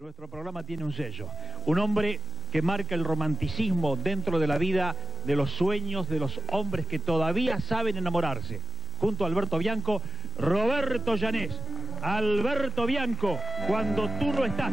Nuestro programa tiene un sello, un hombre que marca el romanticismo dentro de la vida de los sueños de los hombres que todavía saben enamorarse. Junto a Alberto Bianco, Roberto Llanés. Alberto Bianco, cuando tú no estás.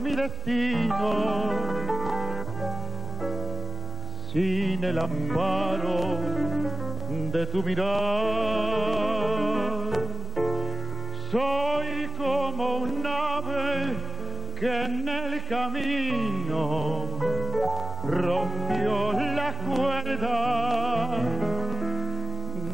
Mi destino, sin el amparo de tu mirar, soy como un ave que en el camino rompió la cuerda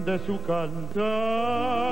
de su cantar.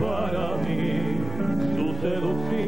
Para mí su seducción.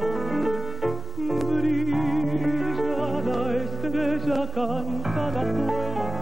canta la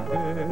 fuente,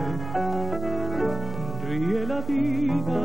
ríe la vida,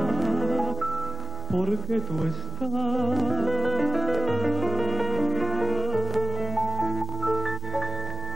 porque tú estás.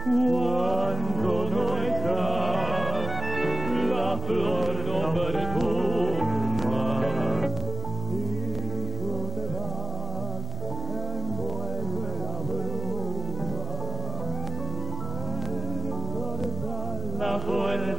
Cuando no estás, la flor no.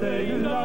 birthday, you know.